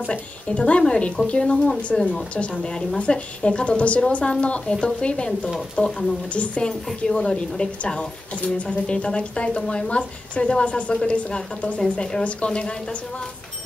ますえただいまより呼吸の本2の著者であります、え加藤敏郎さんの、えトークイベントとあの実践呼吸踊りのレクチャーを始めさせていただきたいと思いますそれでは早速ですが加藤先生よろしくお願いいたします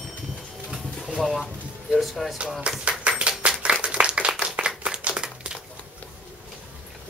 こんばんは。よろしくお願いします。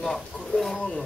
まあ、ここの本の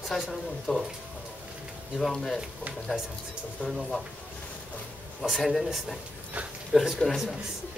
最初の本と、あの二番目、今回第三ですけど、それのまあ、あのまあ宣伝ですね。よろしくお願いします。ね、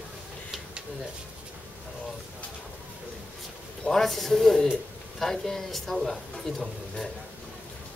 あのお話しするより体験した方がいいと思うので、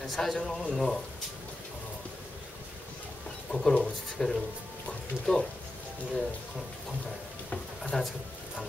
最初の本のの心を落ち着けることと。で今回新しくあの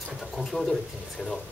作った呼吸踊りって言うんですけど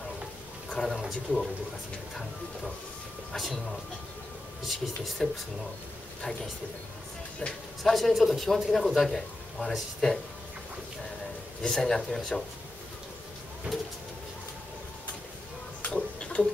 あの体の軸を動かすねタンクと足の意識してステップするのを体験していただきます最初にちょっと基本的なことだけお話しして、えー実際にやってみましょう。とと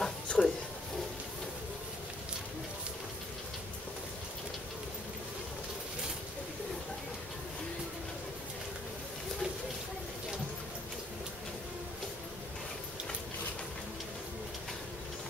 あそこで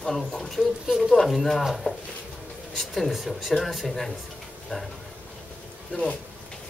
あの呼吸っていうことはみんな知ってるんですよ。知らない人いないんですよ。誰もでも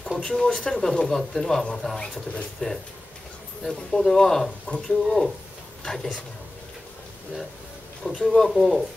呼吸をしてるかどうかっていうのはまたちょっと別で。でここでは呼吸を体験してもらう。で呼吸はこ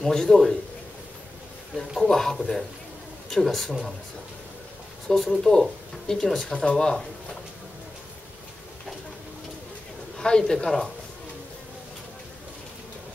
う文字通り。で「こ」が吐くで「吸」が吸うなんですよ。そうすると息の仕方は吐いてから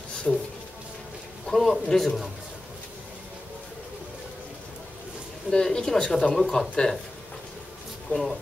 吸う。このリズムなんですよ。で息の仕方はもう一個あってこの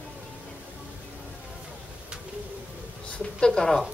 吸ってから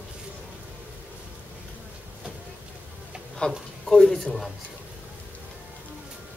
吐くこういうリズムなんですよ。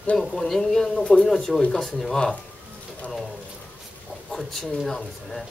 でもこう人間のこう命を生かすにはあのここっちなんですよね。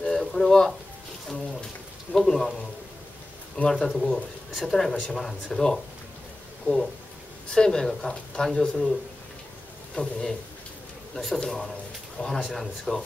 でこれはあの僕のあの生まれたところ瀬戸内海の島なんですけどこう生命がか誕生する時に一つのあのお話なんですけど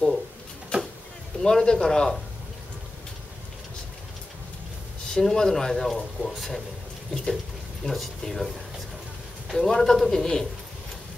こう生まれてから死ぬまでの間をこう生命生きてるって命っていうわけじゃないですか。で生まれた時に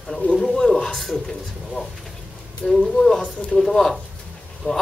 あの産声を発するって言うんですけどもで産声を発するってことは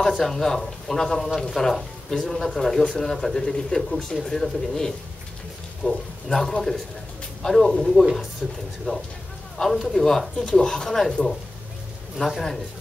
赤ちゃんがお腹の中から水の中から羊水の中から出てきて空気中に触れた時にこう泣くわけですよね。あれを産声を発するって言うんですけどあの時は息を吐かないと泣けないんですよ。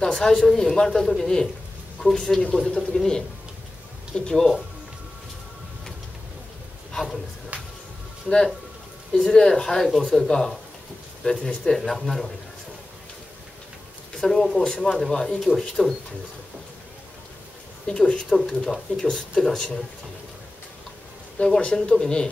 だから最初に生まれた時に空気中にこう出た時に息を吐くんですよね。でいずれ早いか遅いか別にして亡くなるわけじゃないですか。それをこう島では息を引き取るって言うんですよ。息を引き取るってことは息を吸ってから死ぬっていう。でこれ死ぬ時に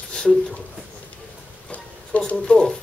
吸うってことなんですそうすると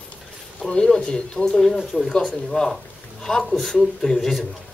この命尊い命を生かすには吐く吸うというリズムなんです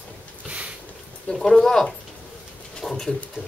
でこれが呼吸っていう。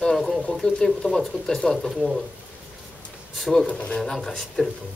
だからこの呼吸っていう言葉を作った人はとてもすごい方で何か知ってると思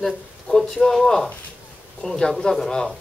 う。でこっち側はこの逆だから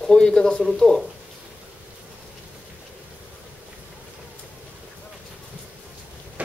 こういう言い方すると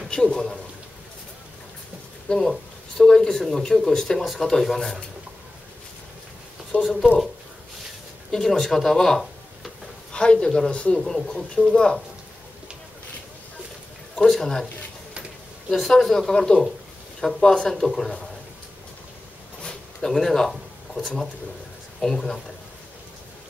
9個なるわけでも人が息するのを9個してますかとは言わないわけそうすると息の仕方は吐いてから吸うこの呼吸がこれしかないでストレスがかかると100%これだからね。胸がこう詰まってくるわけじゃないですか。重くなったり。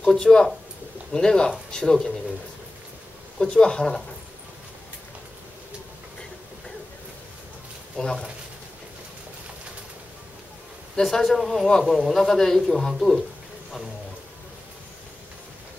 こっちは胸が主導権にいるんです。こっちは腹だお腹。で最初の本はこのお腹で息を吐くあの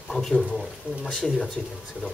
呼吸法、まあ、CD がついてるんですけど。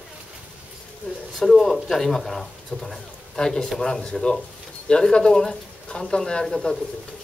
それをじゃあ今からちょっとね体験してもらうんですけどやり方をね簡単なやり方をちょっと言って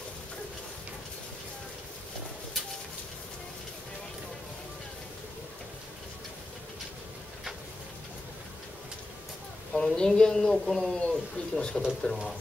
あの人間のこの息の仕方っていうのは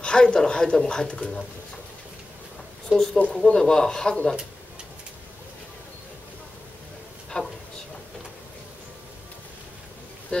吐いたら吐いたらも入ってくるなって言うんですよ。そうするとここでは吐くだけ。吐くんですよ。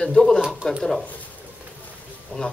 でどこで吐くかやったらお腹。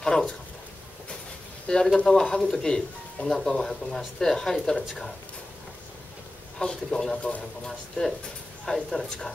腹を使った。でやり方は吐く時お腹をへこまして吐いたら力。吐く時お腹をへこまして吐いたら力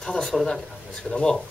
ただそれだけなんですけども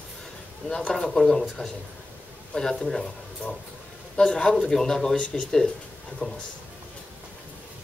なかなかこれが難しい、まあ、やってみれば分かるけどなぜ吐く時お腹を意識してへこます。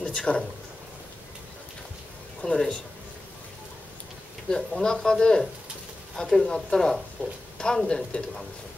で力抜く。この練習。でお腹で吐けるなったらこう丹田っていうとこあるんですよ。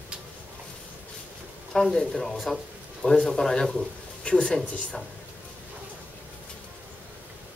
丹田っていうのはおさおへそから約9センチ下。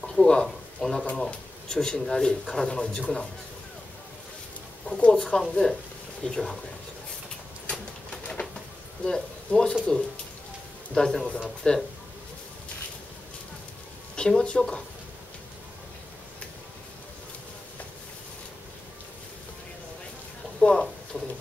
ここがお腹の中心であり体の軸なんですよ。ここを掴んで息を吐く練習でもう一つ大事なことがあって気持ちよく吐く。ここはとても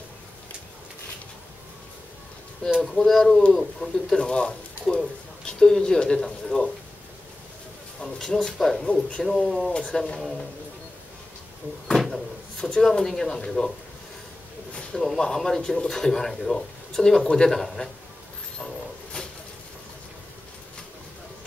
でここでやる呼吸っていうのはこういう「気」という字が出たんだけどあの気のスパイ僕気の専門だからそっち側の人間なんだけどでもまああんまり気のことは言わないけどちょっと今ここ出たからね。あの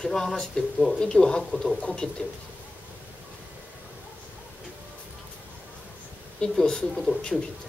気の話っていくと息を吐くことを呼気っていうんです。息を吸うことを吸気っていうんです。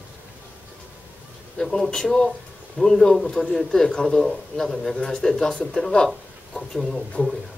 でこの気を分量を閉じれて体の中に巡らして出すっていうのが呼吸の極意なんです。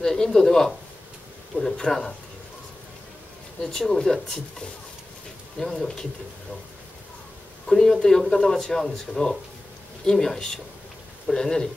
でインドではこれプラナっていうんです。で中国ではチって日本では気っていうんだけど国によって呼び方は違うんですけど意味は一緒。これエネルギー。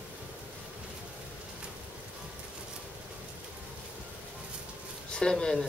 生命エネルギ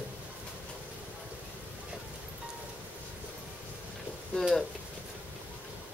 ー。で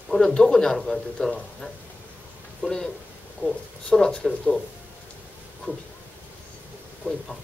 これはどこにあるかって言ったらねこれこう空つけるとこれ一般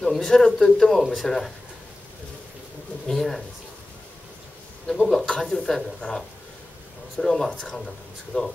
でも見せると言っても見せられない見えないんですよ。で僕は感じるタイプだからそれをまあ掴んだんですけど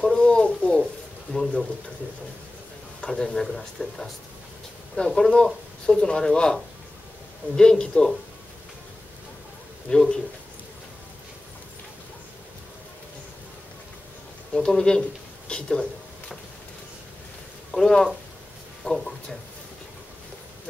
これをこう分量を取り入れて体に巡らして出すだからこれの一つのあれは元気と病気。元の元気聞いてはいるこれはコンクチェ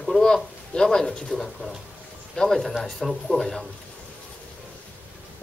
ンこれは病の気と書くから病じゃない人の心が病む。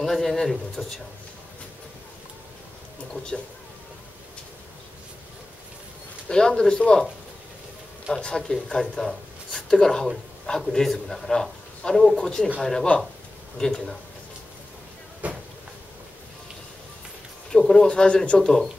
同じエネルギーでもちょっと違う。こっちだ病んでる人はあさっき書いた吸ってから吐く吐くリズムだからあれをこっちに変えれば元気になる。今日これを最初にちょっと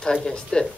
体験して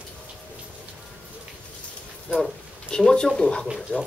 だから気持ちよく吐くんですよ。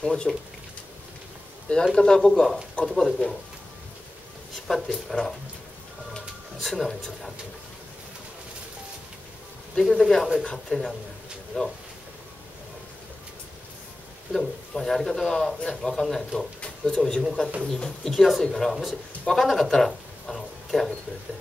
気持ちよく。でやり方は僕は言葉でこう引っ張っていくから素直にちょっとやってみる。できるだけあんまり勝手にやらないんだけどでも、まあ、やり方がね分かんないとどうしても自分勝手に生きやすいからもし分かんなかったらあの手を挙げてくれて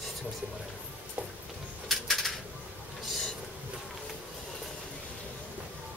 質問してもらえる。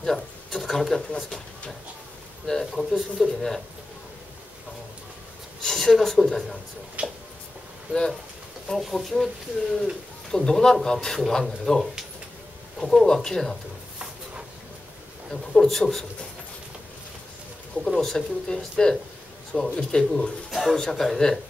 じゃあちょっと軽くやってみますか。ね。で呼吸する時ねあの姿勢がすごい大事なんですよ。でこの呼吸っていうとどうなるかっていうことがあるんだけど心がきれいになってくる心を強くする心を積極的にしてそう生きていくこういう社会で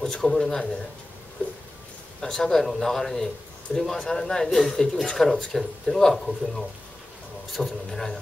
落ちこぼれないでね。社会の流れに振り回されないで生きていく力をつけるっていうのが呼吸の一つの狙いだから。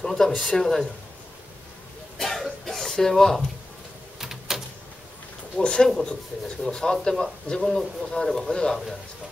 そのため姿勢が大事なの。姿勢はここ仙骨って言うんですけど触って、ま、自分のここ触れば骨があるじゃないですか。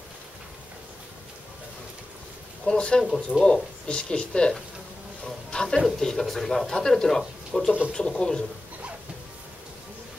この仙骨を意識して立てるって言い方するから立てるっていうのはこれちょっとちょっとこういうする。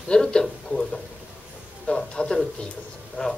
寝るってこういう感じ。だから立てるって言い方するから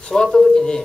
座った時に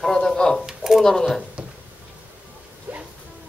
体がこうならない。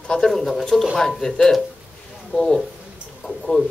立てるんだからちょっと前に出てこうこうこう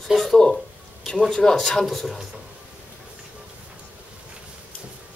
そうすると気持ちがシャンとするはず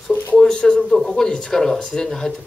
そこういう姿勢するとここに力が自然に入ってくる。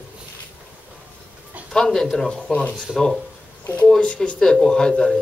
丹田っていうのはここなんですけどここを意識してこう吐いたり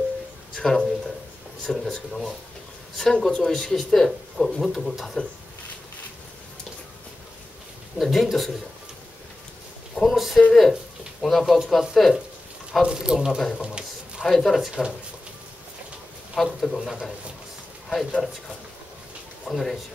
力を抜いたりするんですけども仙骨を意識してこうぐっとこう立てる。で凛とするじゃん。この姿勢でお腹を使って吐く時お腹へこます。吐いたら力を吐く時お腹へこます。吐いたら力この練習。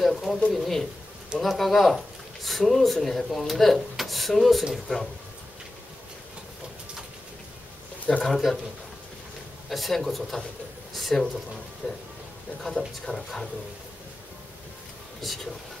でこの時にお腹がスムースにへこんでスムースに膨らむ。じゃあ軽くやってみた。仙骨を立てて姿勢を整えて肩の力を軽く抜いて意識を。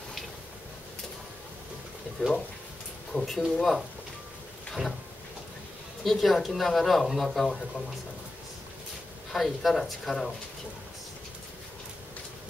いくよ。呼吸は鼻。息吐きながらお腹をへこませます。吐いたら力を抜きます。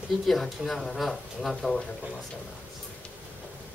息吐きながらお腹をへこませます。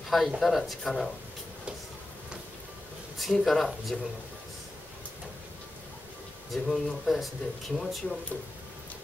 吐いたら力を抜きます。次から自分のペース。自分のペースで気持ちよく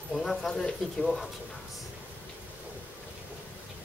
お腹で息を吐きます。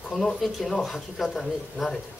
この息の吐き方に慣れてください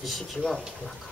意識はお腹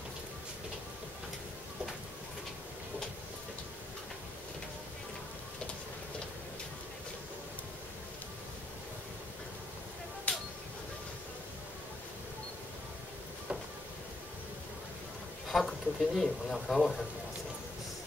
吐く時にお腹をへこませます。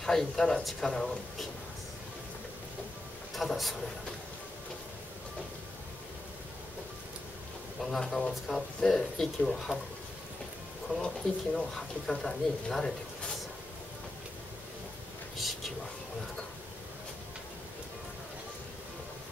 吐いたら力を抜きます。ただそれだお腹を使って息を吐く。この息の吐き方に慣れてください意識はお腹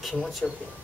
気持ちよく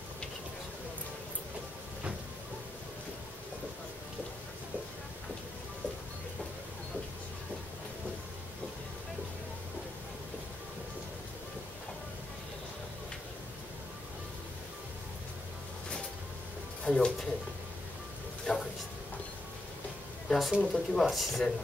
休む時は自然な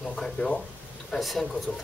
もう一回いくよ。仙骨を立てて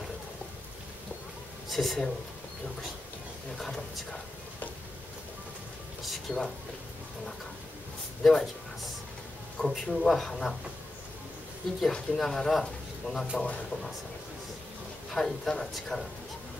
姿勢を良くして肩の力意識はお腹。ではいきます。呼吸は鼻。息吐きながらお腹をへこませます。吐いたら力抜きま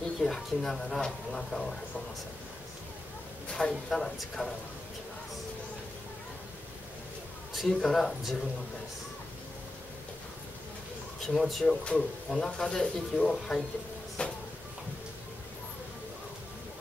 す。息吐きながらお腹をへこませます。吐いたら力抜きます。次から自分のペース。気持ちよくお腹で息を吐いてみます。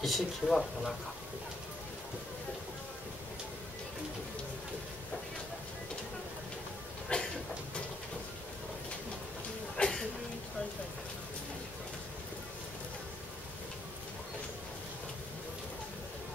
意識はお腹。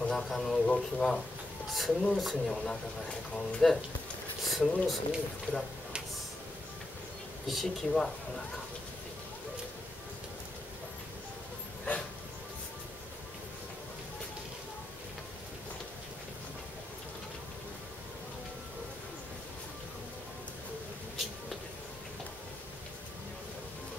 お腹の動きはスムースにお腹がへこんでスムースに膨らみます。意識はお腹。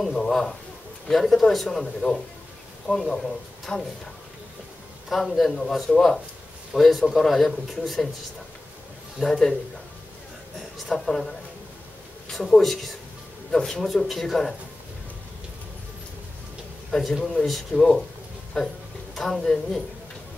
今度はやり方は一緒なんだけど今度はこの丹田だ丹田の場所はおへそから約9センチ下。大体でいいから。下っ腹だね。そこを意識する。だから気持ちを切り替えないはい、自分の意識を、はい、丹田に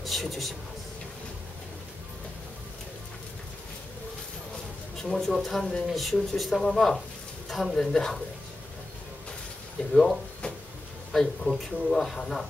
集中します。気持ちを丹田に集中したまま丹田で吐くいくよはい呼吸は鼻。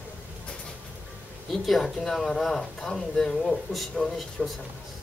息吐きながら丹田を後ろに引き寄せます。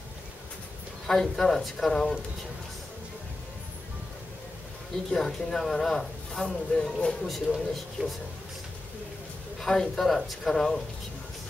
吐いたら力を抜きます。息吐きながら丹田を後ろに引き寄せます。吐いたら力を抜きます。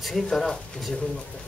次から自分のペー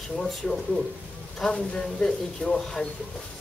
ス。気持ちよく丹田で息を吐いてください。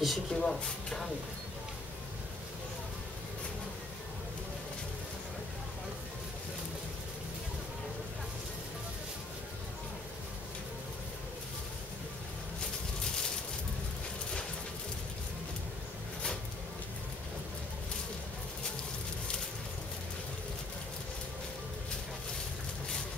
意識は丹田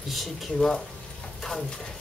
意識は丹田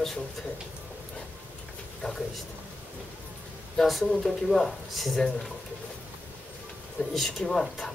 よし OK 楽にして休む時は自然な呼吸で意識は丹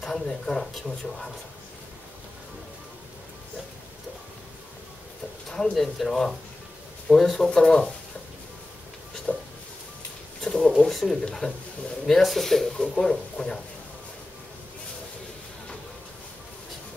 田丹田から気持ちを離さ丹田っていうのはおへそからちょっと大きすぎるけどね。目安としてこういうのがここにある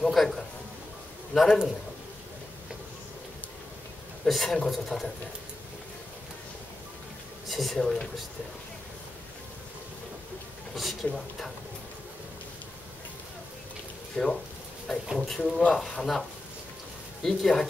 もう一回から。慣れるんだよ。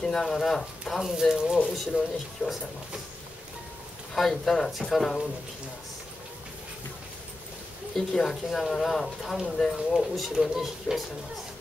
きながら丹田を後ろに引き寄せます。吐いたら力を抜きます。息吐きながら丹田を後ろに引き寄せます。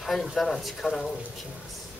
吐いたら力を抜きます。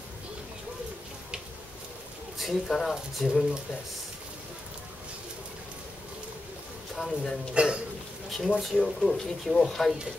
次から自分のペース。丹田で気持ちよく息を吐いてくだ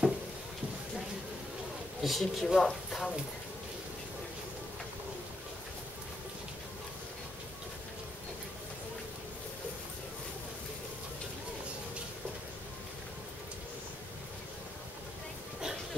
さい。意識は丹田。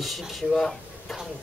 識は丹田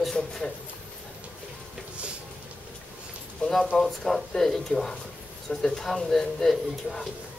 よし OK お腹を使って息を吐く。そして丹田で息を吐く。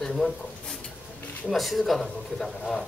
でもう一個。今静かな呼吸だから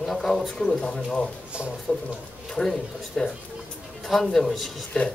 お腹を作るためのこの一つのトレーニングとして丹田を意識してね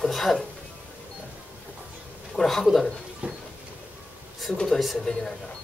これ吐く。これ吐くだけだ。吸うことは一切できないから。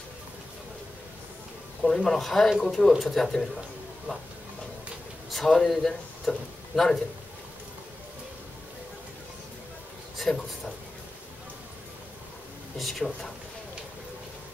この今の速い呼吸をちょっとやってみるから。まあ触りでねちょっと慣れてる。仙骨立る意識を立る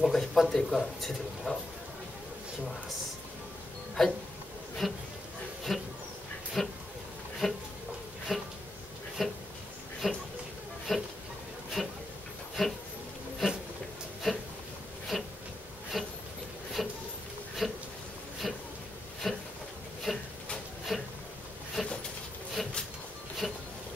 僕が引っ張っていくからついてくるんだよ。いきます。はい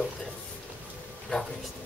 OK 楽にして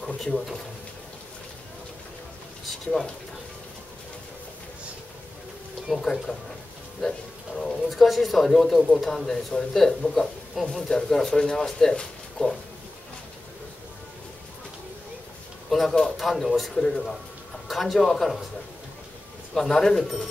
呼吸を整えて意識はあったもう一回いくからねであの難しい人は両手をこう丹田に添えて僕はふんふんってやるからそれに合わせてこうお腹を丹田を押してくれれば感情は分かるはずだ。まあ慣れるってこと。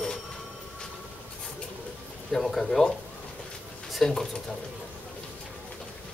でもう一回いくよ。仙骨を食べる。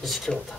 意識を食べる。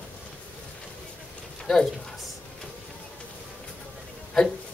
ではいきますはい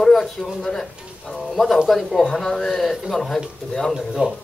これは基本でねあのまだ他にこう鼻で今の俳句であるんだけど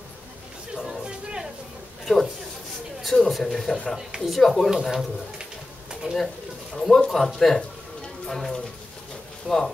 あの今日は2の宣伝だから1はこういうのだよってことであのもう一個あってあのまあ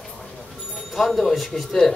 パンでも意識して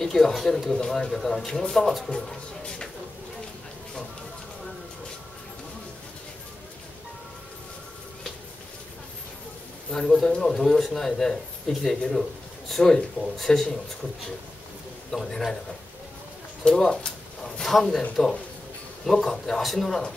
息が吐けるってことは何かったら肝玉作るんです。何事にも動揺しないで生きていける強いこう精神を作るっていうのが狙いだから。それは丹田ともう一個あって足の裏だ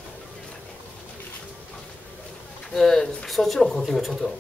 でそっちの呼吸をちょっと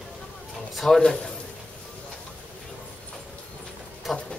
触りだけやる立て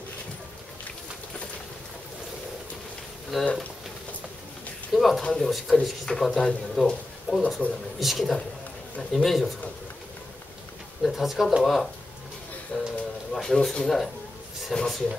で今は丹田をしっかり意識してこうやって入るんだけど今度はそうじゃない意識だけ。イメージを使って。で立ち方は、えーまあ、広すぎない。狭すぎない。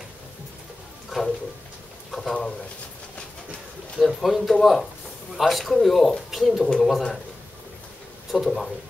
軽く。肩幅ぐらい。でポイントは足首をピンとこう伸ばさない。ちょっと曲げる。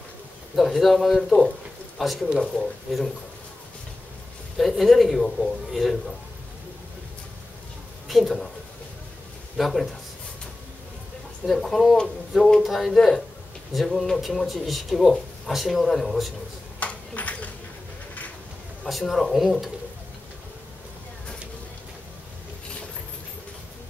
だから膝を曲げると足首がこう緩むから。エネルギーをこう入れるから。ピンとなる。楽に立つ。でこの状態で自分の気持ち意識を足の裏に下ろします。足なら思うってこと。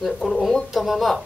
でこの思ったまま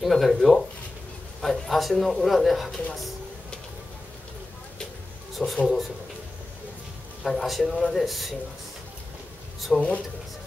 今からいくよ。はい足の裏で吐きます。そう想像する。はい足の裏で吸います。そう思ってくださ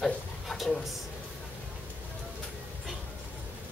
い。はい吐きます。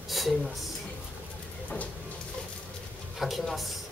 吸います。吐きます。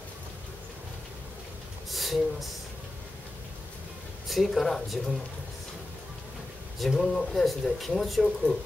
吸います。次から自分の自分のペースで気持ちよく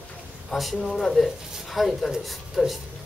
足の裏で吐いたり吸ったりしています。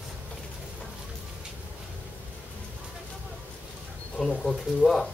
この呼吸は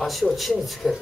足を地につける。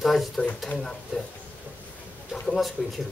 大地と一体になってたくましく生きる。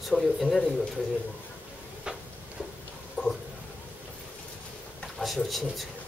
そういうエネルギーを取り入れる。呼吸足を地につける。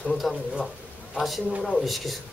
そのためには足の裏を意識する。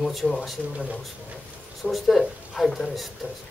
気持ちを足の裏に下ろすのね。そうして吐いたり吸ったりす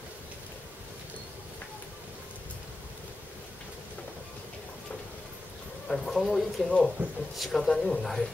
る。この息の仕方にもなれる。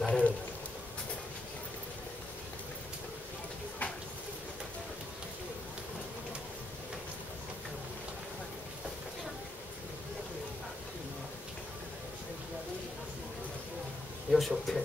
なれるんだ。よし OK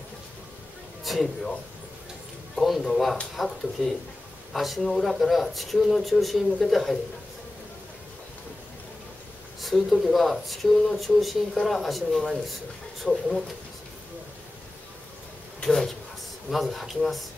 チームよ。今度は吐く時足の裏から地球の中心に向けて吐いていきます吸う時は地球の中心から足の裏に吸うそう思ってくださいではいきますまず吐きます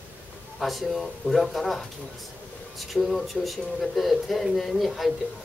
足の裏から吐きます地球の中心に向けて丁寧に吐いてくだ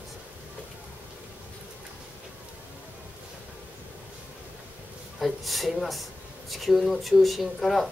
さいはい吸います地球の中心から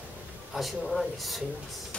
足の裏に吸います。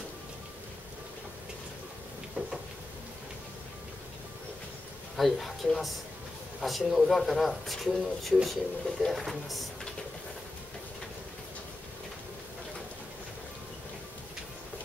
はい吐きます。足の裏から地球の中心に向けて吐きます。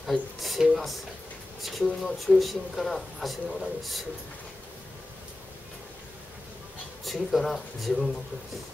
はい吸います。地球の中心から足の裏に吸う次から自分のプレス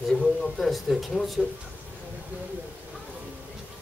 自分のペースで気持ちよく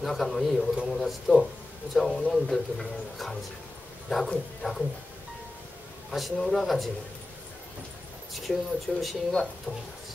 仲のいいお友達とお茶を飲んでるような感じ。楽に楽に。足の裏が自分地球の中心が友達。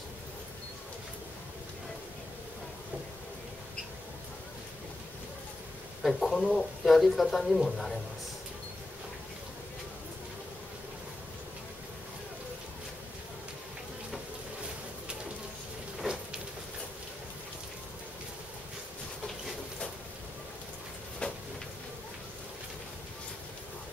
このやり方にもなれます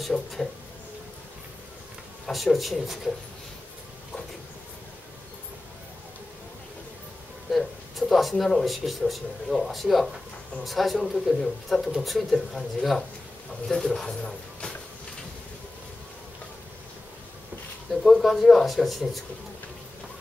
し OK 足を地につける呼吸足の裏を意識してほしいんだけど足があの最初の時よりピタッとこうついてる感じが出てるはずなんだ。でこういう感じが足が地につく。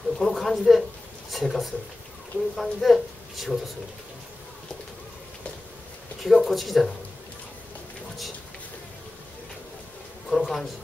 でこの感じで生活する。こういう感じで仕事する。気がこっち来たなこっち。この感じよ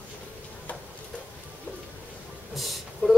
しこれ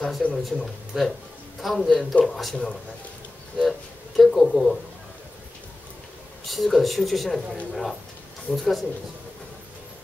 があの最初の一問で丹田と足の裏ね。で結構こう静かで集中しないといけないから難しいんですよ。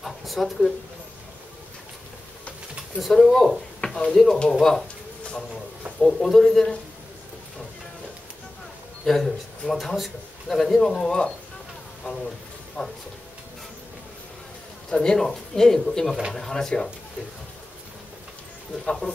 あ座ってくれ。でそれをあの2の方はあのお踊りでね、うん、やるようにしてまあ楽しく。だから2の方はあのあそう。2の2に今からね話が出るあこれ。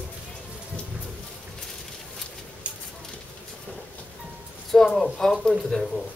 それはあのパワーポイントでこ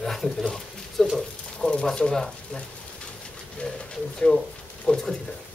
うやるんだけどちょっとこの場所がね、え一応こう作っていただく。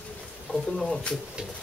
コップの方を作っていうのが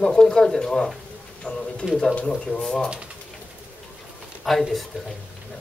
まあここに書いてるのはあの生きるための基本は愛ですって書いてあるんですね。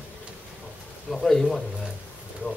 まあこれは言うまでもないんだけど。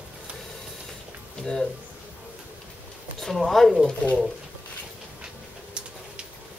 でその愛をこ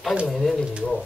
う愛のエネルギーを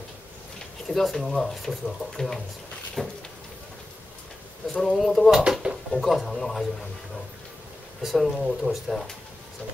引き出すのが一つは呼吸なんですよ。その大元はお母さんの愛情なんだけどそれを通したその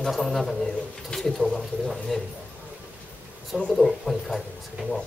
お腹の中にいる栃木東海の時のエネルギー。そのことをここに書いてるんですけども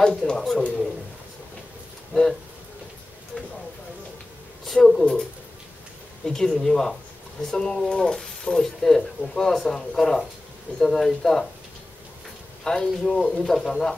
愛っていうのはそういう意味なんですよ。で強く生きるにはへそのを通してお母さんからいただいた愛情豊かな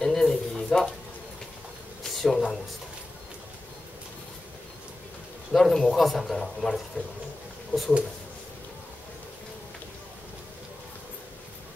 エネルギーが必要なんです誰でもお母さんから生まれてきてるこれすごい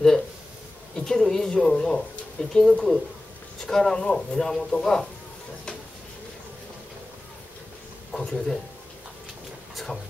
で生きる以上の生き抜く力の源が呼吸でつかめる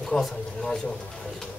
お母さんと同じような愛情を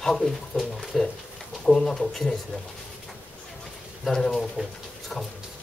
吐くことによって心の中をきれいにすれば誰でもこうつかむんです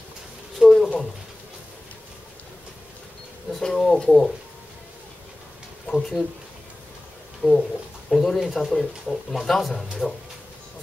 そういう本なんでそれをこう呼吸を踊りに例えまあダンスなんだけど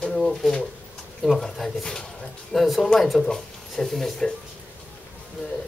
それをこう今から体験するからねでその前にちょっと説明してで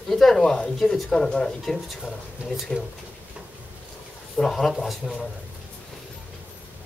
言いたいのは生きる力から生き抜く力を身につけようとそれは腹と足の裏だり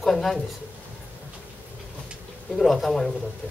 他にないんです。よいくら頭良くだって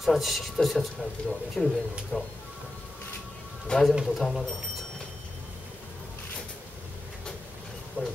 それは知識としては使うけど生きる上に言う。と大事な土壇場なんですこれ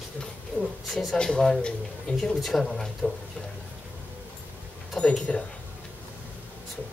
震災とかああいう生きる力がないと生きられない。ただ生きてられるそう。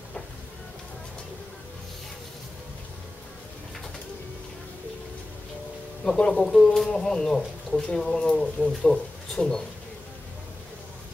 まあこれは国語の本の呼吸法の文と2の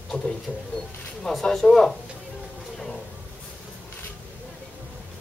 ことを言ってるんだけどまあ最初は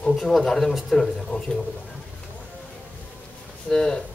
呼吸は誰でも知ってるわけじゃない呼吸のことはね。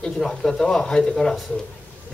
で息の吐き方は吐いてから吸う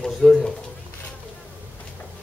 文字通りの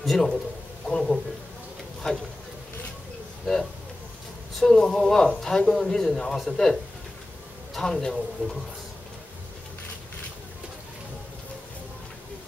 字のことこの呼吸吐いてる。で吸うの方は太鼓のリズムに合わせて丹田を動かす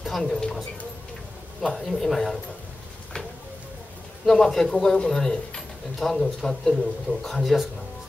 丹田を動かすまあ今今やるから。まあ血行が良くなり丹田を使ってることを感じやすくなるんで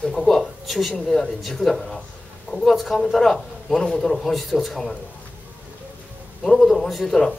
す。でここは中心であり軸だからここがつかめたら物事の本質がつかめる物事の本質を言ったら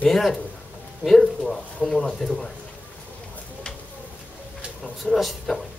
見えないところだ。見えるとこは本物は出てこない。それは知ってた方がいい。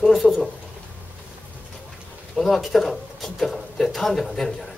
その一つが物が来たから切ったからって丹田が出るんじゃない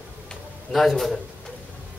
内情が出る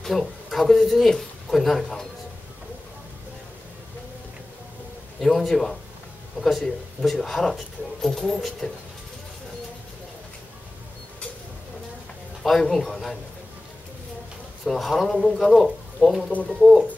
でも確実にこれ何かあるんですよ。日本人は昔武士が腹切ってお香を切ってたああいう文化はないんだ。その腹の文化の大元のとこを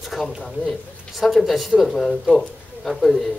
掴むためにさっきみたいに静かとかやるとやっぱり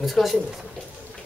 難しいんですよ。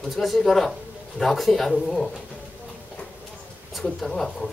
難しいから楽にやる分を作ったのが呼吸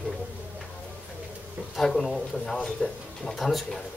太鼓の音に合わせて、まあ、楽しくやればいい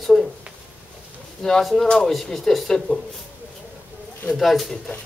そういう。で足の裏を意識してステップ。をで大地って。言ったり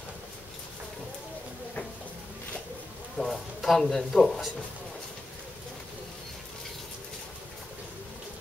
だから丹田と足の。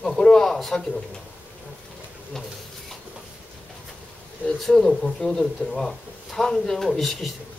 まあこれはさっきのこと。だ、うん、2の呼吸踊りっていうのは丹田を意識してる。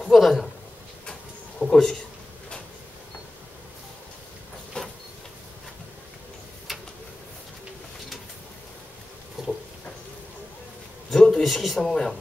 ここが大事なのここを意識するここ。ずっと意識したままやるの。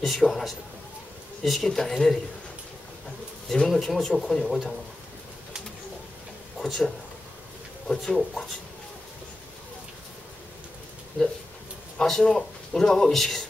意識を離して意識ってエネルギーだ。自分の気持ちをここに置いたまま。こっちだな。こっちをこっち。で足の裏を意識する。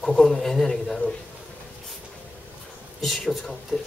心のエネルギーである意識を使って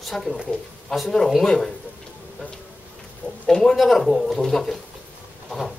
さっきのこう足の裏を思えばいい思いながらこう踊るだけ分かる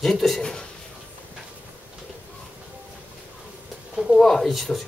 じっとしてんだここは一と。違う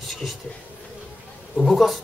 意識して動かす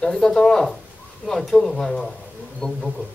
とやり方はまあ今日の場合は僕僕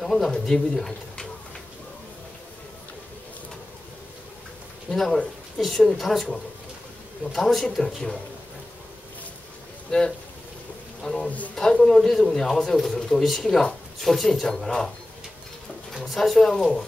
本の中に DVD 入ってる。みんなこれ一緒に楽しく踊る。楽しいっていうのはキーワードであの太鼓のリズムに合わせようとすると意識がそっちに行っちゃうから最初はもう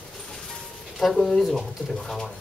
太鼓のリズムをほっとけば構わない。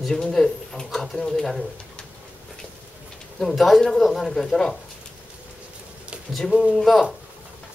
自分であの勝手にやればいい。でも大事なことは何か言ったら自分が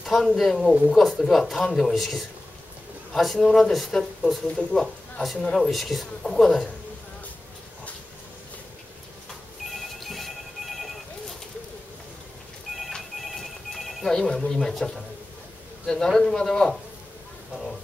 丹田を動かす時は丹田を意識する。足の裏でステップをする時は足の裏を意識する。ここが大事なが今もう今言っちゃったね。で慣れるまではあの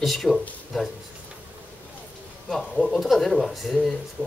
意識を大事にす。るまあ音が出れば自然にそう。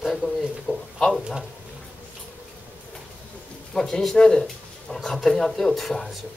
太鼓にこう合うようになるまあ気にしないであの勝手にやってようっていう話を。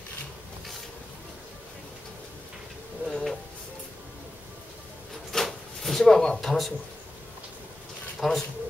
一番は楽しむ楽しむ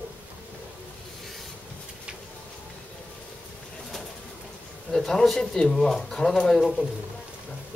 で楽しいっていうのは体が喜んでる。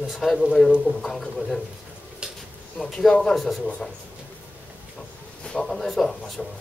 細胞が喜ぶ感覚が出るんですまあ、気が分かる人はすぐ分かる分かんない人はまあしょうが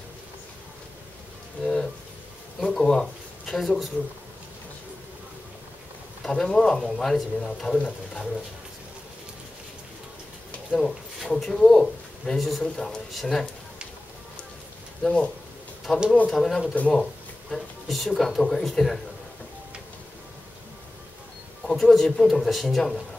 ない。でもう一個は継続する。食べ物はもう毎日みんな食べなくても食べるわけなんですけどでも呼吸を練習するってあまりしない。でも食べ物食べなくても1週間10日生きてられる呼吸は10分と思ったら死んじゃうんだから。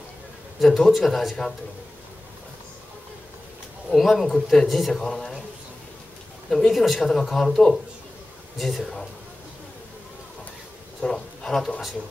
じゃあどっちが大事かってお前も食って人生変わらないよでも息の仕方が変わると人生変わるそれは腹と足の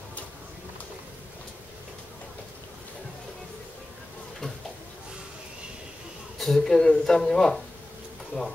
続けるためにはま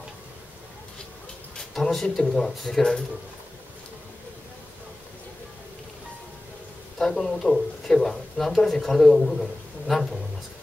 あ楽しいってことは続けられるということ。太鼓の音を聞けば何となく体が動くようになる。と思いますけ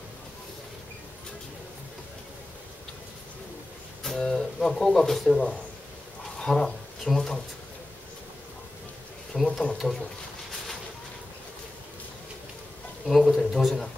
ど、えー、まあ効果としては腹肝玉つく肝玉東京物事に動じなく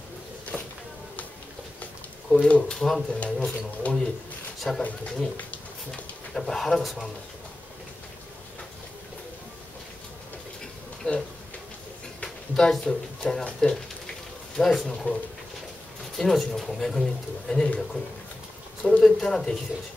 こういう不安定な要素の多い社会の時にやっぱり腹がすまんないで大地と一体になって大地のこう命のこう恵みっていうかエネルギーが来る。それと一体になって生きてるし。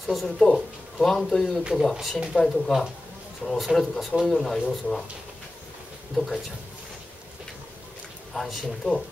そうすると不安というとか心配とかその恐れとかそういうような要素はどっか行っちゃう。安心と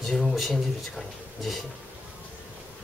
自分を信じる力自信。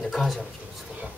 で感謝の気持ちとか。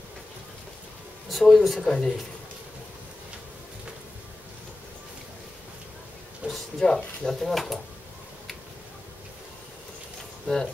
そういう世界で生きてるよしじゃあやってみますか。で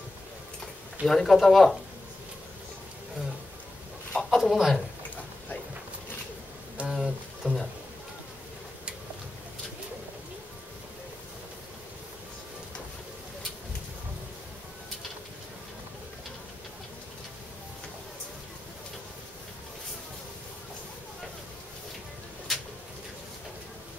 やり方は、うん、ああともうないね。はい。えー、っとね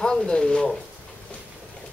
丹田の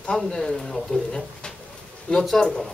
丹田の踊りね4つあるから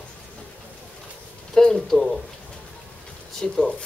天と地と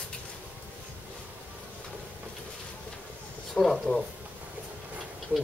空と海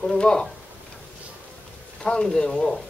これは丹田を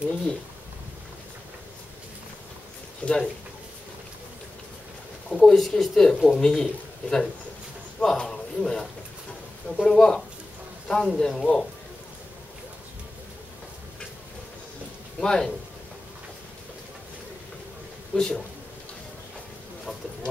右左ここを意識してこう右左ってまあ今やるこれは丹田を前に後ろ待って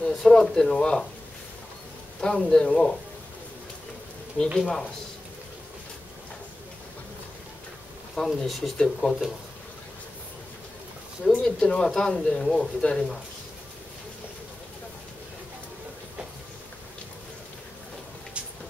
前で空っていうのは丹田を右回し丹田意識してこうやってます。海っていうのは丹田を左回し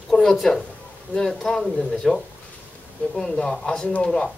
これ4つやる。で丹田でしょ。で今度は足の裏。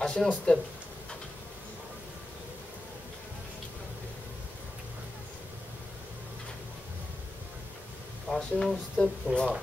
足のステップ。足のステップは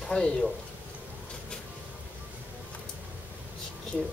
太陽。地球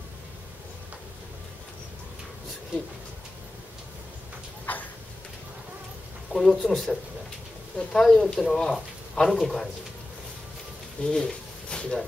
月これ4つのステップね。で太陽っていうのは歩く感じ。右左。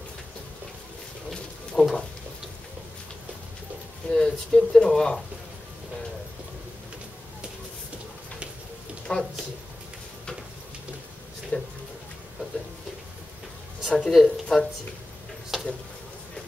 交換。で地球っていうのは、えー、タッチ。ステップ。だって先でタッチステップ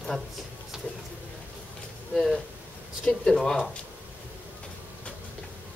タッチステップで月っていうのは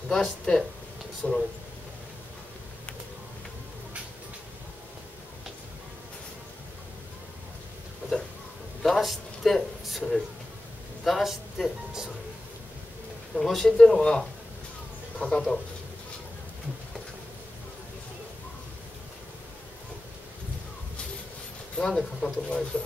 出して揃える出してそれる出してそれる星っていうのはかかとなんでかかとが開いたの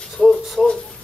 そうそう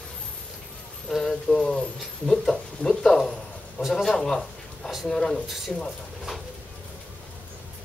えっ、ー、とブッダブッダお釈迦さんは足の裏の土に回ったんで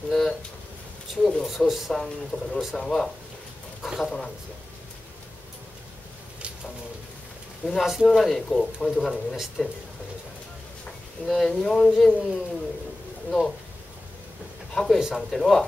すで中国の宗師さんとか老師さんはかかとなんですよ。あのみんな足の裏にこうポイントがあるのみんな知ってるん。で日本人の白衣さんっていうのは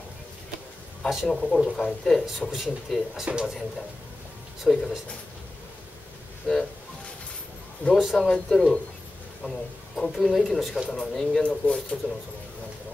足の心と書いて促進って足の裏全体。そういう言い方してで老子さんが言ってるあの呼吸の息の仕方の人間のこう一つのそのなんていうの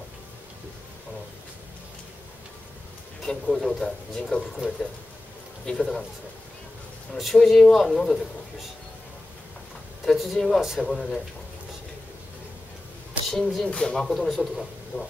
あの健康状態人格含めて言い方なんですよ囚人は喉で呼吸し鉄人は背骨で呼吸し新人って誠の人とかなんだけど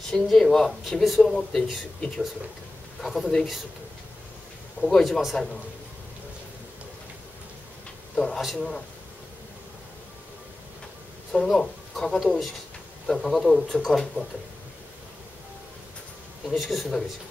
新人はきびすを持って息息をするってかかとで息するとここが一番最後なの。だから足の裏それのかかとを意識だからかかとをちょっと軽くこうやって認識するだけですよ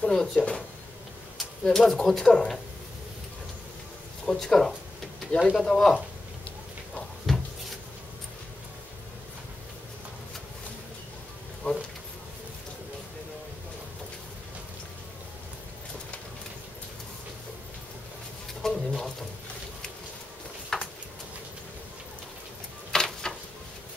この4つやでまずこっちからねこっちからやり方はあれなんで今あったの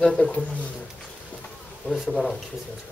だいたいこんなんでおへそから9センチ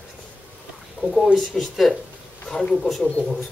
ここを意識して軽く腰をここ下ろす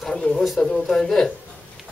軽く下ろした状態で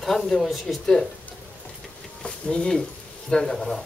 丹田を意識して右左だから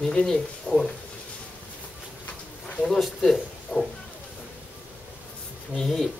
右にこう戻してこう右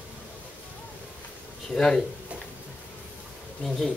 左右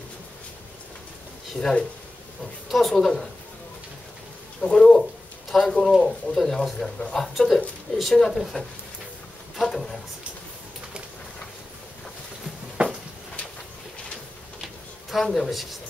左とはそうだからこれを太鼓の音に合わせてやるからあちょっと一緒にやってください立ってもらいます。丹田を意識して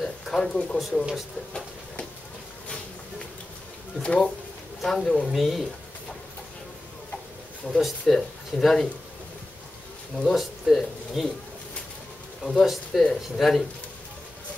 で軽く腰を下ろして。いくよ。丹田を右戻して左。戻して右。戻して左。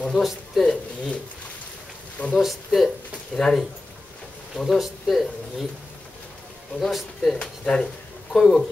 戻して右。戻して左。戻して左こういう動き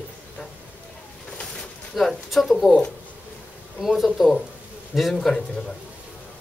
だからちょっとこうもうちょっとリズムから言ってください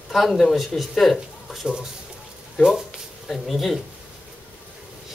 丹田を意識して口を下ろすよ、はい、右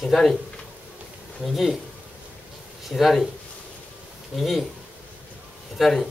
左右左右左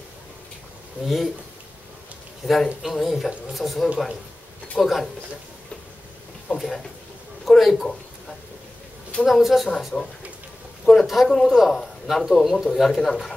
右左うんいい感じそうそういう感じこういう感じですね OK これは1個、はい、そんな難しくないでしょ？これ太鼓の音が鳴るともっとやる気になるから。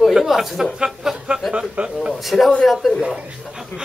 もう今はちょっと、ね、白腕やってるから。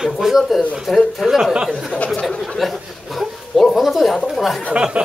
横地だって照れ照れながらやってるんですから。ね俺こんなとこやったことないから。って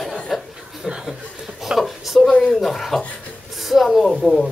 人がいるんだから。普通はもうこ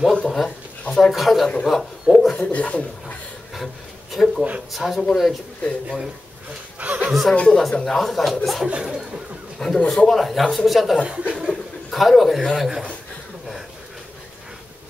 うもっとね浅い体とか大くらいことやるんだから。結構最初これ切ってもう実際に音出したらね汗かいちゃってさ。でもしょうがない。約束しちゃったから。帰るわけにいかないから、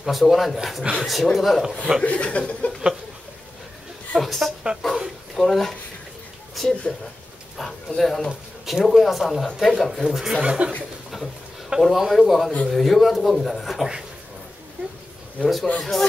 まあしょうがないんだよ。仕事だから。よし。これね。チってね。あであのきのこ屋さんな天下のきのこ屋さんだから。俺もあんまりよくわかんないけど有名なところみたいな。よろしくお願いします。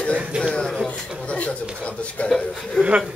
私たちもちゃんとしっかりやります、よろしくお願いし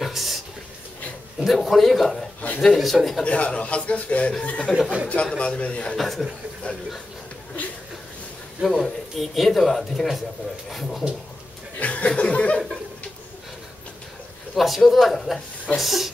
ます。よし。でもこれいいからね。ぜひ一緒にやって。いやあの恥ずかしくないです。ちゃんと真面目にやりますから大丈夫です。でも家ではできないですよこれ。まあ仕事だからね。よし。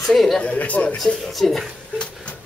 次ね。このちちね。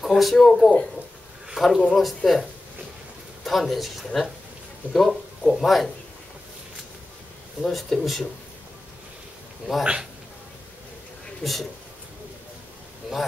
腰をこう軽く下ろして。丹田意識してねいくよこう前に戻して後ろ前後ろ。前。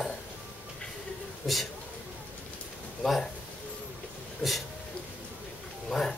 後ろ。前。後ろ。前。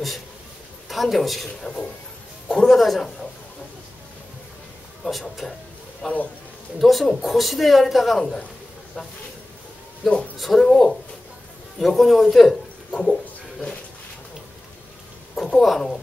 後ろ。丹田を意識するんだよこう。これが大事なんだよ。よし OK あのどうしても腰でやりたがるんだよ。でもそれを横に置いてここ、ここはあの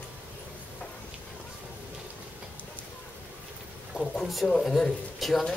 ここっちのエネルギー気がね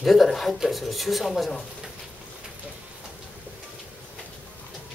出たり入ったりする集散場所なんで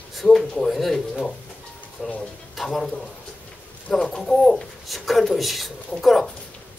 すごくこうエネルギーのそのたまるところなんですだからここをしっかりと意識するここから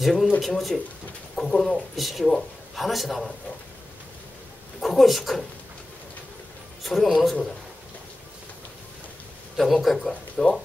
自分の気持ち心の意識を離しちゃダメなんだよここにしっかりそれがものすごくだじゃあもう一回いくからいくよ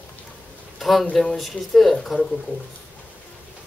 丹田を意識して軽くこう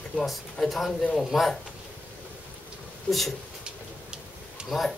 きます。はい丹田を前。後ろ。前。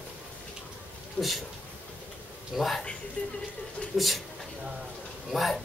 後ろ。前。後ろ。前。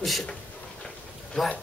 後ろ。前。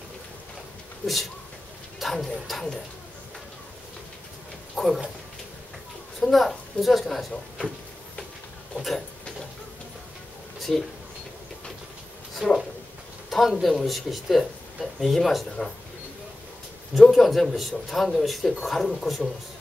後ろ。丹田丹田こういう感じそんな難しくないですよ。OK 次。空丹田を意識して、右回しだから。条件は全部一緒。丹田を意識して軽く腰を下ろす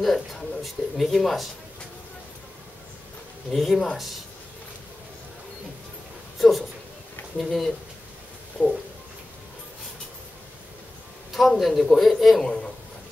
で丹田をして右回し。右回し。そうそうそう。右にこう。丹田でこう円を描く感じ。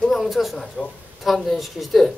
それは難しくないでしょ？丹田意識して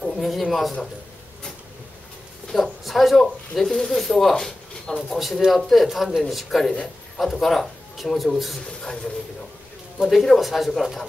こう右に回すだけ。から最初できにくい人はあの腰でやって丹田にしっかりね後から気持ちを移すって感じでもいいけど、まあ、できれば最初から丹田。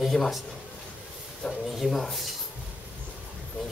右回し右回し。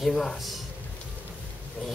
右回し。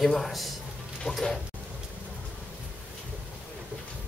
右回し。OK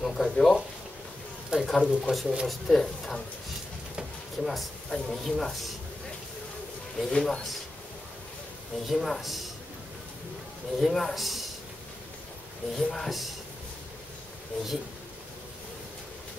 もう一回いくよ。はい軽く腰を下ろして丹田きます。はい右回し。右回し。右回し。右回し。右回し。右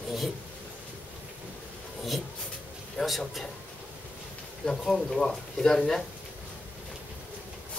右右よし OK じゃあ今度は左ね。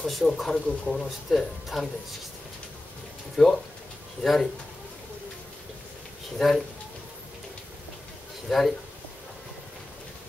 腰を軽く下ろして丹田意識して。いくよ。左。左。左。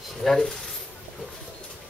左。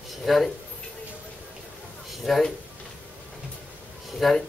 左。左。左。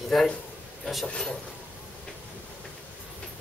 左。よいしょ。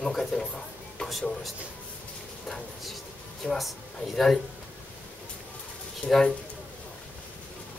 もう一回やってみようか。腰を下ろして。丹田して。いきます。はい左。左。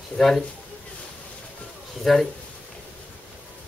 左。左。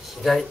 左。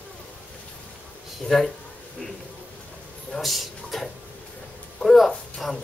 左。よし。OK これは丹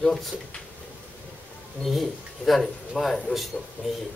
田4つ。右。左前後ろ右。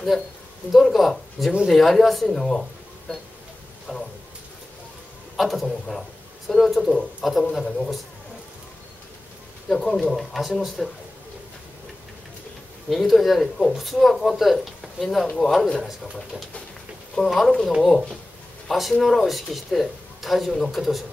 左でどれか自分でやりやすいのを、ね、あのあったと思うからそれをちょっと頭の中に残して。じゃあ今度足のステップ右と左。こう普通はこうやってみんなこう歩くじゃないですかこうやって。この歩くのを足の裏を意識して体重を乗っけてほしい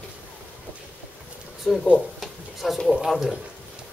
普通にこう最初こう歩くじゃない。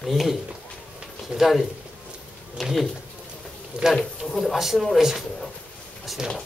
右左。右。左。ここで足の裏意識するよ。足の裏。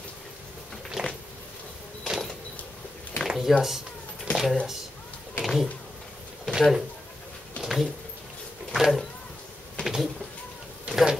右足。左足。右。左。右。左。右。左。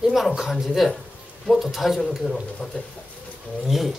今の感じでもっと体重抜けてるわけよ。こうやって。右。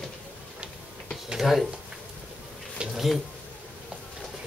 左。右。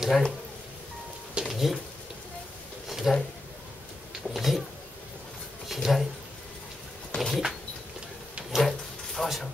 左。右。左右左右左合わせて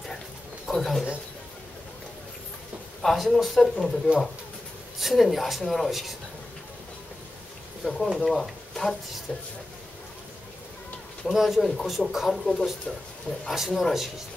こういう感じで足のステップの時は常に足の裏を意識する。じゃ今度はタッチして同じように腰を軽く落として、足の裏を意識して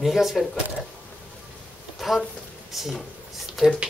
右足からいくからね。タッチステップ。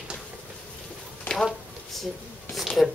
タッチステップ。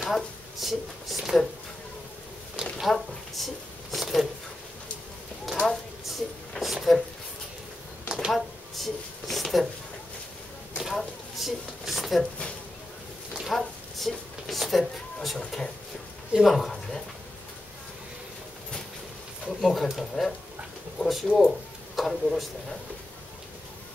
タッチ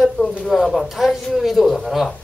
テップの時はやっぱ体重移動だから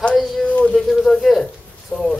体重をできるだけその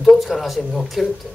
どっちかの足に乗っけるっていう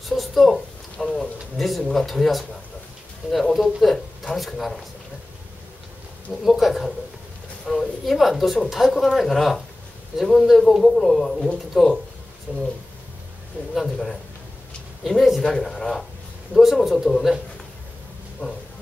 そうするとあのリズムが取りやすくなるで踊って楽しくなるんですよね。もう一回軽くあの今どうしても太鼓がないから自分でこう僕の動きとそのなんていうかねイメージだけだからどうしてもちょっとね、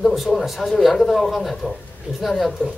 でもしょうがない。最初やり方が分かんないといきなりやってもね、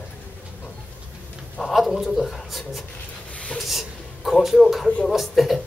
うん、ああともうちょっとだ。か らすみません。腰を軽く下ろしてね。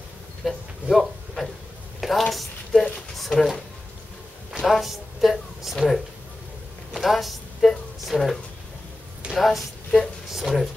よはい。出してそれ出してそれ出してそれ出してそれ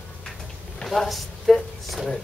出してそれ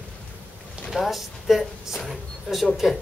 出してそれよし OK、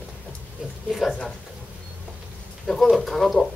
うん、いい感じなで今度はかかと。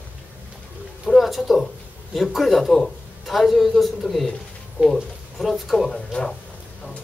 これはちょっとゆっくりだと体重移動する時にこうふらつくかもわからないから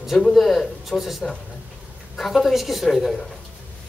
自分で調整しながらね。かかと意識すればいいだけだか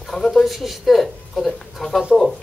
らかかとを意識してこうやってかかと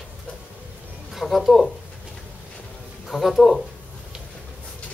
かかとかかと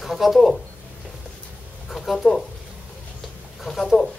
かかとかかとかかと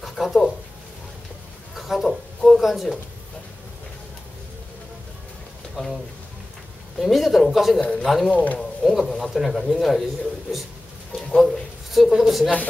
かかとかかとこういう感じよ。あの見てたらおかしいんだよね。何も音楽が鳴ってないからみんなが普通こんなことしない。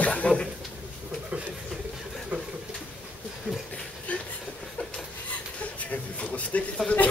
からそこ指摘されたら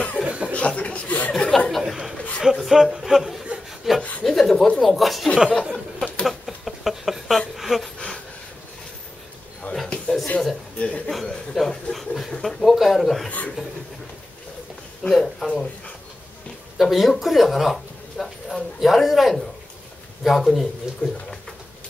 恥ずかしくなって。いや見ててこっちもおかしい。なえすいませんもう一回やるから。であのやっぱゆっくりだからややりづらいのよ。逆にゆっくりだから。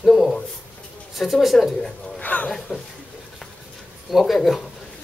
でも説明しないといけないからもう一回いくよ。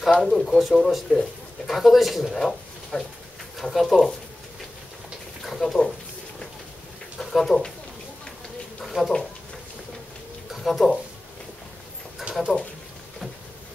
軽く腰を下ろしてかかと意識するんだよ。はい。かかと。かかと。かかと。かかと。かかと。かかと。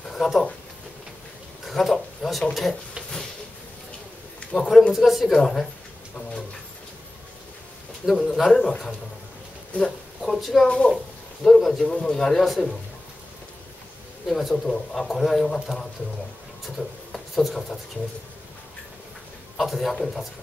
かかと。かかと。よし OK まあこれ難しいからね。あのでも慣れれば簡単だからでこっち側をどれか自分のやりやすい分今ちょっとあこれは良かったなっていうのもちょっと一つか二つ決めて。後で役に立つか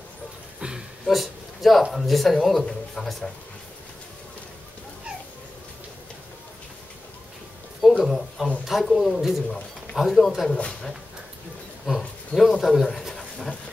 ら。よし。じゃああの実際に音楽を流したら音楽はあの太鼓のリズムはアフリカの太鼓だからね、うん、日本の太鼓じゃないんだからね。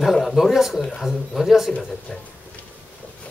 だから乗りやすくなるはず乗りやすいから絶対。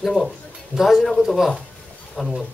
でも大事なことはあの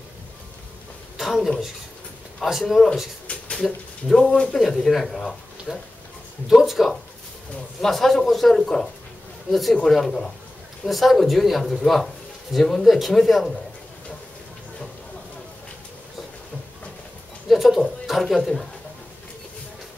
丹田を意識する。足の裏を意識する。で両方いっぺんにはできないから、ね、どっちかまあ最初こっちやるからで次これやるからで最後自由にやる時は自分で決めてやるんだよ。じゃあちょっと軽くやってみよ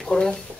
う。これね。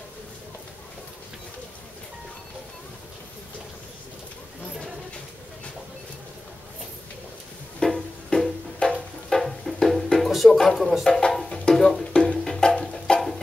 下ろして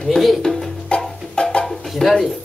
右。左。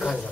感じ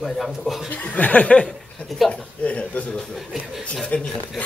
まあやめとこう。いやいやいやどうぞどうぞ。自然にやって。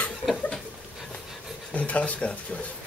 楽しくなってきまし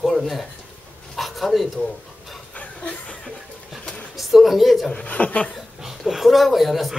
これね明るいと人が見えちゃうね 暗い方がやりやすい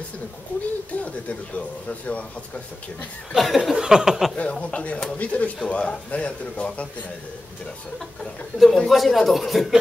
ですねここに手が出てると私は恥ずかしさ消えますいや本当にあの見てる人は何やってるか分かってないで見てらっしゃるからでもおかしいなと思ってるいや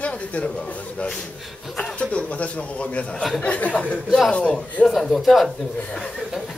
手が出てれば私大丈夫ですちょっと私の方法皆さんじゃああの皆さん手を当ててみてください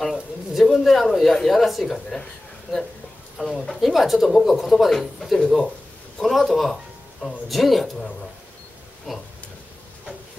あの自分であのややらしい感じねねあの今ちょっと僕が言葉で言ってるけどこの後はあの自由にやってもらうから、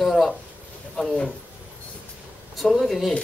うん、だからあのその時に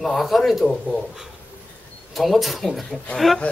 まあ明るいとこうと思っちゃうもんね。あはいはいはいはい。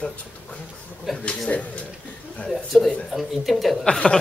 ちょっと暗くすることができないので、はい。やちょっとあの言ってみたいから。どうぞ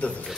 どうぞ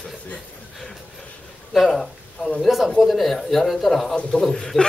だからあの皆さんここでねやられたらあとどこでも行ってる。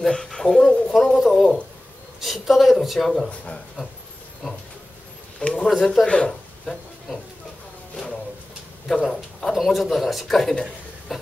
ねここのこのことを知っただけでも違うから、うん。うん、これ絶対だからあのだからあともうちょっとだからしっかりね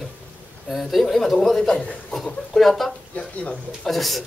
えーと今今どこまで行ったんだっけ？ここれやった？いや今あよし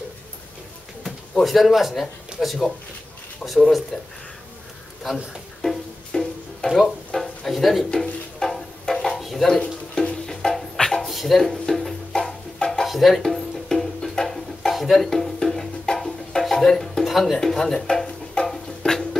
こう左回しね。よし行こう。腰下ろして。単独いくよ。はい左。左。左。左。左。左丹田丹田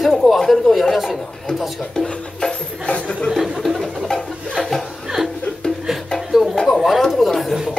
手をこう当てるとやりやすいな。確かにでも僕は笑うとこじゃないですよ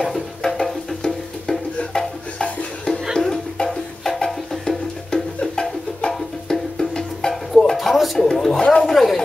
こう楽しく笑うぐらいがいいの。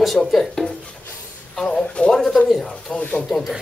よし OK あの終わり方もいい。じゃんトントントンとね。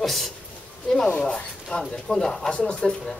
よし。今のがターンで。今度は足のステップね。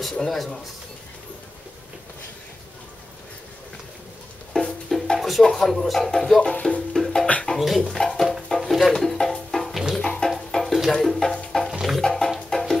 よしお願いします。腰を軽く下ろしていくよ右左右左右左。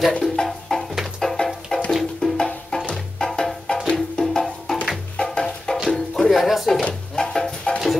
これやりやすいからね。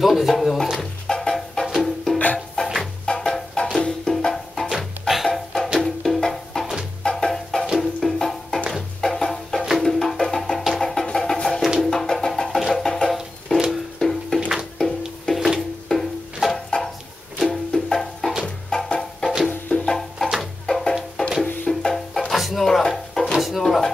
どんどん自分で持ってくる。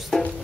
Tschüss.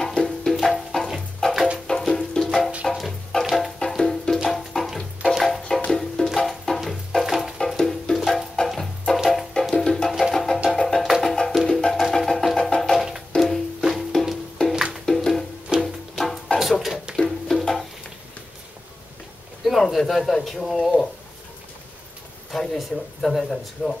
体現していただいたんですけど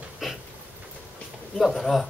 今から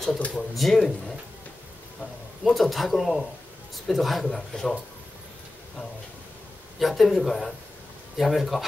ちょっとこう自由にねあのもうちょっと太鼓のスピードが速くなるけどあのやってみるかややめるか。こ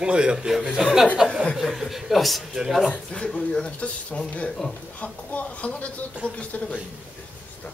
こまでやってやめちゃう。よしやります。先生これあの一つ質問で、ん。はここは鼻でずっと呼吸してればいいんでしたっ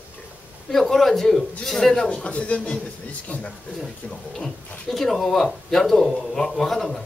け？いやこれは自由。自然なこあと自然でいいんですね。意識しなくて息の方は、うん息の方はやるとわ分かんなくなる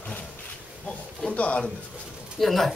もう本当はあるんですか？いやない。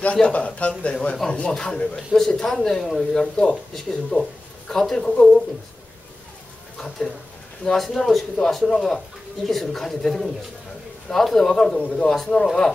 じゃあやっぱ丹田をやっぱあり意識すればいい。よし丹田をやると意識すると勝手にここが動くんですよ勝手にで足の裏を意識すると足の裏が息する感じで出てくるんですよ。で後で分かると思うけど足の裏が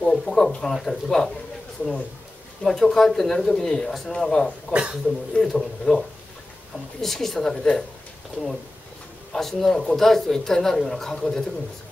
こうポカポカなったりとかそのまあ今日帰って寝る時に足の裏がポカする人もいると思うんだけどあの意識しただけでこの足の裏がこう大地と一体になるような感覚が出てくるんですよ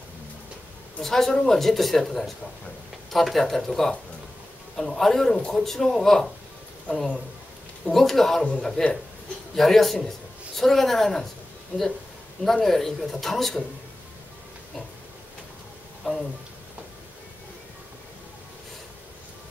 最初の分はじっとしてやったじゃないですか。立ってやったりとか。あのあれよりもこっちの方があの動きがある分だけやりやすいんですよ。それが狙いなんですよ。で何がいいかと楽しく、うん、あの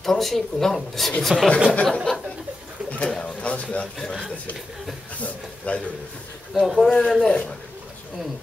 楽しくなるんですよ。いやいやあの楽しくなってきましたし。うん大丈夫です。だからこれね、うん、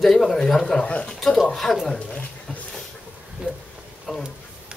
じゃあ今からやるからちょっと早くなるよね。であの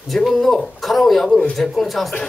自分の殻を破る絶好のチャンスだ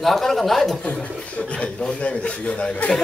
なかなかないと思うから。いやいろんな意味で修行になりました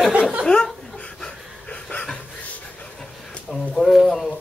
あのこれはあの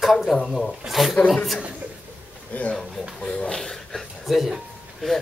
神からの授かりなんですよ。いやもうこれは。ぜひ。であ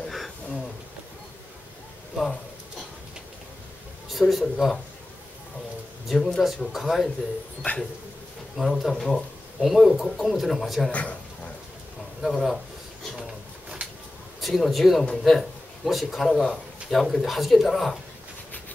のまあ一人一人が自分らしく輝いて生きてもらうための思いを込むというのは間違いないから、うん。だからあの次の自由な分でもし殻が破けて弾けたら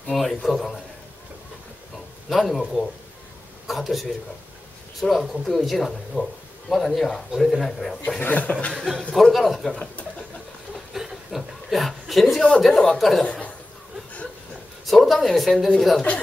うん行くかわかんない。ね、うん。何人もこう変わってる人いるから。それは国境1なんだけどまだ2は売れてないからやっぱり。ね これからだから。うんいや日にちがまだ出たばっかりだからそのために宣伝に来たんだ。よ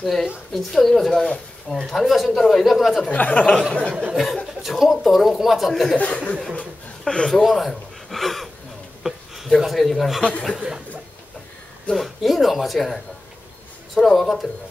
でで1と2の違いはあの谷川俊太郎がいなくなっちゃった ちょっと俺も困っちゃって。でもしょうがないよ、うん、出稼ぎに行かない。とでもいいのは間違いないから。それは分かってるか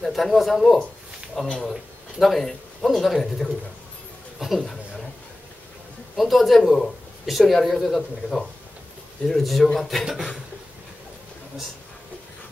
ら。で谷川さんもあの中に本の中には出てくるから。本の中にはね。本当は全部一緒にやる予定だったんだけどいろいろ事情があって。よ し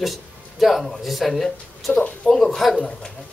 よしじゃああの実際にねちょっと音楽速くなるからね。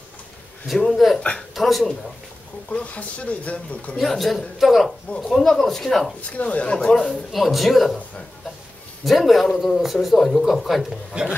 自分で楽しむんだよ。ここれ8種類全部組いやみ合わせて。ぜだからこの中の好きなの。好きなのやればいい。これもう自由だから。はい。全部やろうとする人は欲が深いってことだね。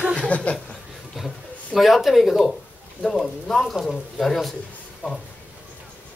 まあやってもいいけどでもなんかそのやりやすい。あ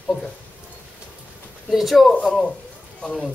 OK で一応あのあの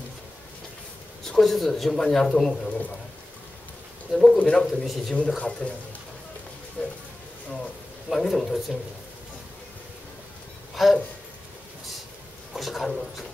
少しずつ順番にやると思うけど僕はねで僕見なくてもいいし自分で勝手にやるであのまあ見てもどっちでもいい。早いよし腰軽くして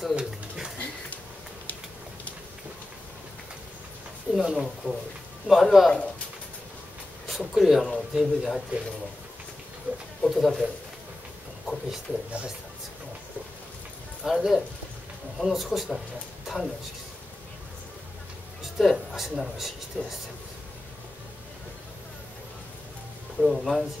これを毎日、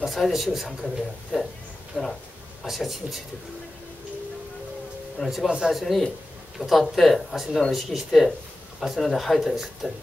まあ、最大週3回ぐらいやってだから足が地についてくる一番最初に歌って足の裏を意識して足の裏で吐いたり吸ったり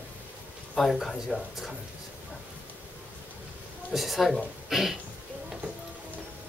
ああいう感じがつかめるんですよね。そして最後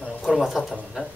あのこれも当たったもんね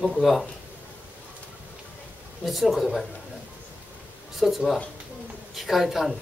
僕が3つの言葉言うからね一つは機械丹田機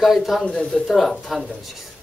械丹田といったら丹田を意識する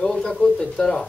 陽脚って言ったら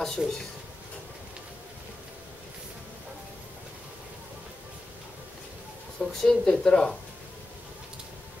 足を意識する促進て言ったら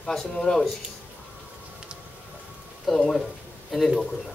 足の裏を意識する。ただ思えばエネルギーを送るか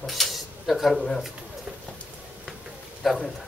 ら。よしじゃあ軽く目をつぶって。楽にな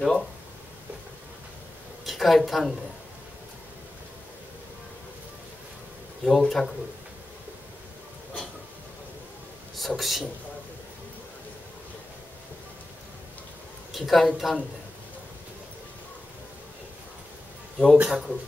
る。よ。機械丹田陽脚促進。機械丹田陽脚。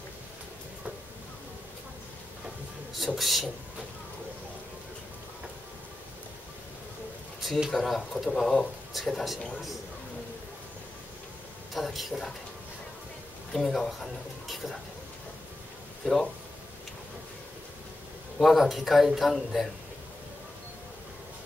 促進次から言葉を付け足します。ただ聞くだけ。意味が分かんなくて聞くだけ。いくよ。我が機械丹田。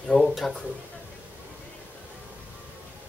陽脚。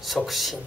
促進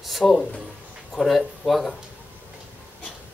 そうに。これ我が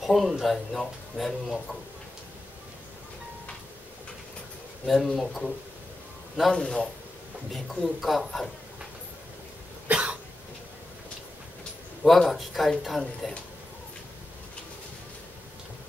本来の面目。面目。何の鼻空かある？我が機械丹田。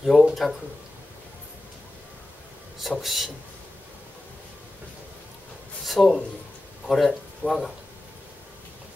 陽脚。促進。そうにこれ我が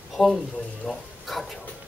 本文の家境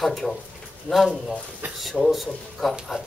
家境何の消息かある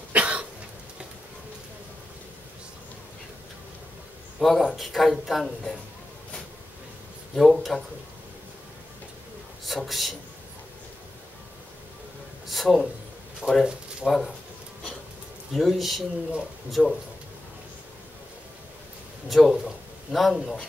我が機械丹田陽脚促進。そうにこれ我が唯心の浄土浄土何の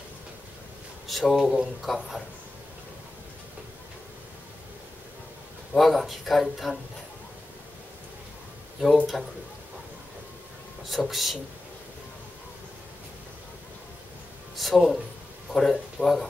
将言かある。我が機械丹田陽脚促進。そうにこれ我が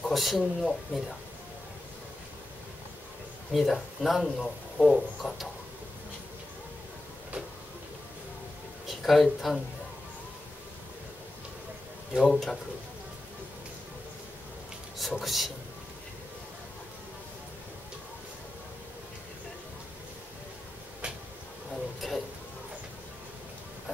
古心の身だ。身だ。何の方かと。機械丹田陽脚促進。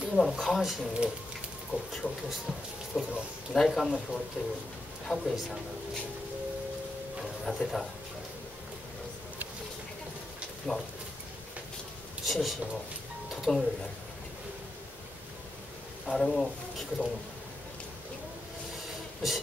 今の下半身にこう気を通して一つの内観の表っていう白衣さんがやってたまあ心身を整えるようになるあれも聞くと思う。よし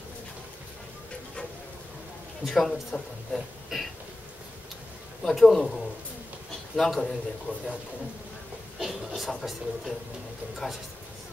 時間が来ちゃったんでまあ今日のこう何かの縁でこう出会ってね参加してくれて本当に感謝してます。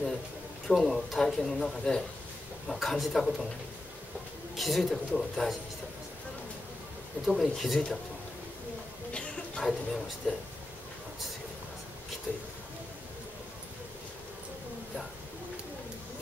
で今日の体験の中で、まあ、感じたことね気づいたことを大事にしてください特に気づいたこと書いてメモして続けてください。きっといいことじゃあ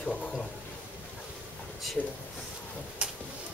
今日はここまで。終了です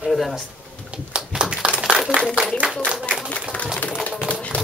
ありがとうございましたありがとうございました。ありがとうございます。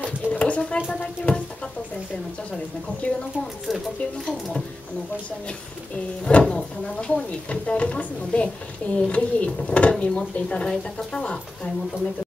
はい、えーご紹介いただきました加藤先生の著書ですね「呼吸の本2」呼吸の本もあのご一緒に、えー前の棚の方に置いてありますので、えーぜひ興味持っていただいた方はお買い求めください。